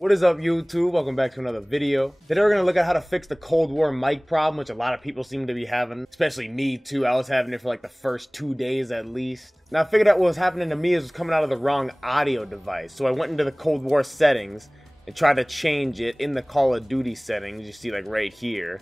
What is up YouTube? Welcome back to another video. Today we're going to look at how to fix the Cold War mic problem, which a lot of people seem to be having, especially me too. I was having it for like the first two days at least. Now I figured out what was happening to me is it was coming out of the wrong audio device. So I went into the Cold War settings and tried to change it in the Call of Duty settings. You see like right here.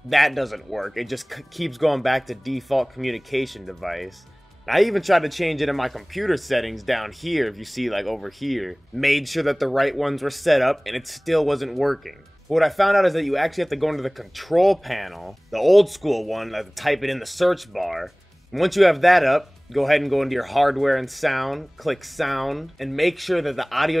That doesn't work. It just keeps going back to default communication device. I even tried to change it in my computer settings down here, if you see like over here. Made sure that the right ones were set up and it still wasn't working. What I found out is that you actually have to go into the control panel, the old school one, like type it in the search bar. And once you have that up, go ahead and go into your hardware and sound, click sound, and make sure that the audio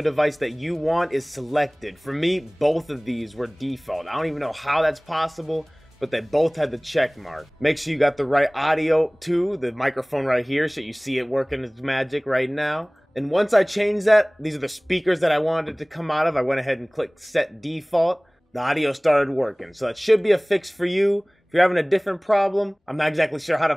device that you want is selected. For me, both of these were default. I don't even know how that's possible, but they both had the check mark. Make sure you got the right audio too, the microphone right here, so you see it working its magic right now. And once I changed that, these are the speakers that I wanted it to come out of. I went ahead and clicked set default. The audio started working. So that should be a fix for you. If you're having a different problem, I'm not exactly sure how to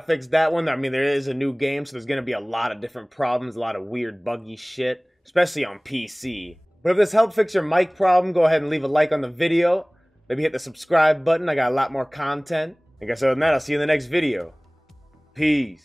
fix that one. I mean, there is a new game, so there's going to be a lot of different problems, a lot of weird buggy shit, especially on PC. But if this helped fix your mic problem, go ahead and leave a like on the video. Maybe hit the subscribe button. I got a lot more content. I guess other than that, I'll see you in the next video. Peace.